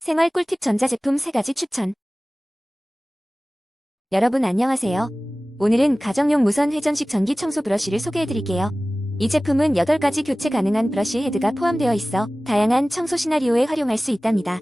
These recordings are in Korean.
생활 꿀팁 전자제품 3가지 추천. 여러분 안녕하세요. 오늘은 가정용 무선 회전식 전기 청소 브러쉬를 소개해드릴게요. 이 제품은 8가지 교체 가능한 브러쉬 헤드가 포함되어 있어 다양한 청소 시나리오에 활용할 수 있답니다.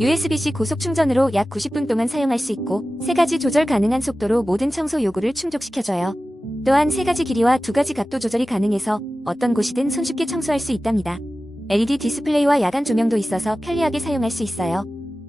USB-C 고속 충전으로 약 90분 동안 사용할 수 있고 3가지 조절 가능한 속도로 모든 청소 요구를 충족시켜줘요. 또한 3가지 길이와 2가지 각도 조절이 가능해서 어떤 곳이든 손쉽게 청소할 수 있답니다. LED 디스플레이와 야간 조명도 있어서 편리하게 사용할 수 있어요.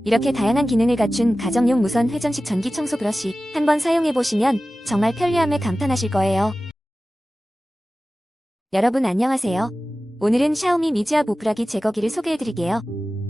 이렇게 다양한 기능을 갖춘 가정용 무선 회전식 전기 청소 브러쉬 한번 사용해보시면 정말 편리함에 감탄하실 거예요. 여러분 안녕하세요. 오늘은 샤오미 미지압 오프라기 제거기를 소개해드릴게요.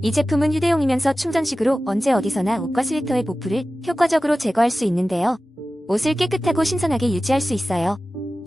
이 제품은 휴대용이면서 충전식으로 언제 어디서나 옷과 스웨터의 보풀을 효과적으로 제거할 수 있는데요. 옷을 깨끗하고 신선하게 유지할 수 있어요.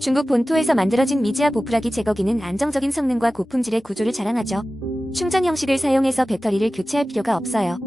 중국 본토에서 만들어진 미지압 오프라기 제거기는 안정적인 성능과 고품질의 구조를 자랑하죠. 충전 형식을 사용해서 배터리를 교체할 필요가 없어요.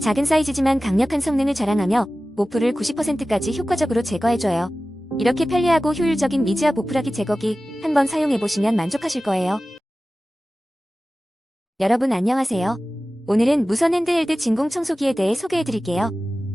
작은 사이즈지만 강력한 성능을 자랑하며 모프를 90%까지 효과적으로 제거해줘요. 이렇게 편리하고 효율적인 미지압 오프라기 제거기 한번 사용해보시면 만족하실 거예요. 여러분 안녕하세요. 오늘은 무선 핸드헬드 진공 청소기에 대해 소개해드릴게요.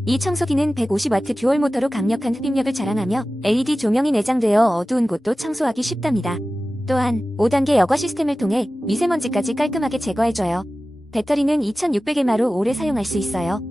이 청소기는 150W 듀얼 모터로 강력한 흡입력을 자랑하며 LED 조명이 내장되어 어두운 곳도 청소하기 쉽답니다. 또한 5단계 여과 시스템을 통해 미세먼지까지 깔끔하게 제거해줘요. 배터리는 2600mAh로 오래 사용할 수 있어요.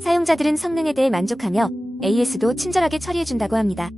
사용자들은 성능에 대해 만족하며 AS도 친절하게 처리해준다고 합니다.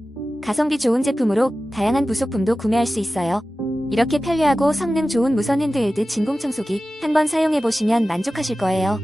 가성비 좋은 제품으로 다양한 부속품도 구매할 수 있어요. 이렇게 편리하고 성능 좋은 무선 핸드헬드 진공 청소기 한번 사용해보시면 만족하실 거예요.